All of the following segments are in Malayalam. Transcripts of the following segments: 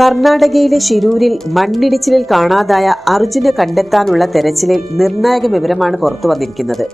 കർണാടകയിലെ ശിരൂരിൽ മണ്ണിടിച്ചിലിൽ കാണാതായ അർജുനെ കണ്ടെത്താനുള്ള തെരച്ചിലിൽ നിർണായക വിവരമാണ് പുറത്തു വന്നിരിക്കുന്നത്.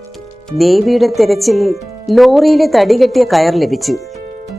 നേവിയുടെ തെരച്ചിലിൽ ലോറിയിലെ തടികെട്ടിയ കയർ ലഭിച്ചു.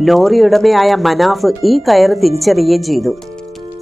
ലോറി ഉടമയായ മനാഫ് ഈ കയർ തിരിച്ചറിയുകയും ചെയ്തു.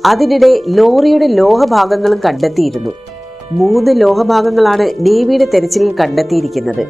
അതിനിടെ ലോറിയുടെ ലോഹഭാഗങ്ങളും കണ്ടെത്തിയിരുന്നു. മൂന്ന് ലോഹഭാഗങ്ങളാണ് നേവിയുടെ തെരച്ചിലിൽ കണ്ടെത്തിയിരിക്കുന്നത്.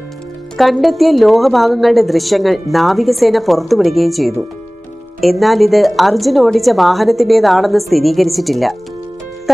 കണ്ടെത്തിയ ലോഹഭാഗങ്ങളുടെ ദൃശ്യങ്ങൾ നാവികസേന പുറത്തുവിടുകയും ചെയ്തു. എന്നാൽ ഇത് അർജുൻ ഓടിച്ച വാഹനത്തിന്റെതാണെന്ന് സ്ഥിരീകരിച്ചിട്ടില്ല.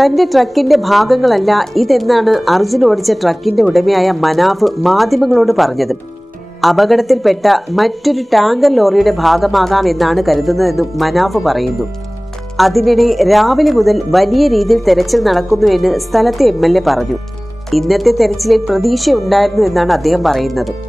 തന്റെ ട്രക്കിന്റെ ഭാഗങ്ങളല്ല ഇതെന്നാണ് അർജുൻ ഓടിച്ച ട്രക്കിന്റെ ഉടമയായ മനാഫ് മാധ്യമങ്ങളോട് പറഞ്ഞത്. അപകടത്തിൽപ്പെട്ട മറ്റൊരു ടാങ്കർ ലോറിയുടെ ഭാഗമാകാം എന്നാണ് കരുതുന്നതെന്നും മനാഫ് പറയുന്നു. അതിനിടെ രാവിലെ മുതൽ വലിയ രീതിയിൽ തെരച്ചിൽ നടക്കുന്നു എന്ന് സ്ഥലത്തെ എം എൽ എ പറഞ്ഞു. ഇന്നത്തെ തെരച്ചിലിൽ പ്രതീക്ഷയുണ്ടായിരുന്നു എന്നാണ് അദ്ദേഹം പറയുന്നത്.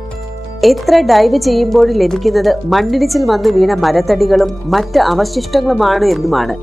എത്ര ഡൈവ് ചെയ്യുമ്പോഴും ലഭിക്കുന്നത് മണ്ണിടിച്ചിൽ വന്ന് വീണ മരത്തടികളും മറ്റ് അവശിഷ്ടങ്ങളുമാണ് എന്നുമാണ്.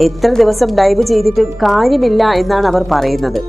എത്ര ദിവസം ഡൈവ് ചെയ്തിട്ടും കാര്യമില്ല എന്നാണ് അവർ പറയുന്നത്.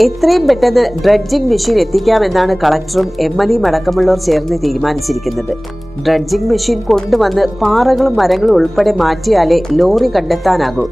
എത്രയും പെട്ടെന്ന് ഡ്രഡ്ജിംഗ് മെഷീൻ എത്തിക്കാമെന്നാണ് കളക്ടറും എം എൽ എയും അടക്കമുള്ളവർ ചേർന്ന് തീരുമാനിച്ചിരിക്കുന്നത്. ഡ്രഡ്ജിംഗ് മെഷീൻ കൊണ്ടുവന്ന് പാറകളും മരങ്ങളും ഉൾപ്പെടെ മാറ്റിയാലേ ലോറി കണ്ടെത്താനാകൂ.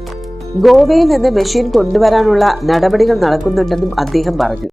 ഗോവയിൽ നിന്ന് മെഷീൻ കൊണ്ടുവരാനുള്ള നടപടികൾ നടക്കുന്നുണ്ടെന്നും അദ്ദേഹം പറഞ്ഞു.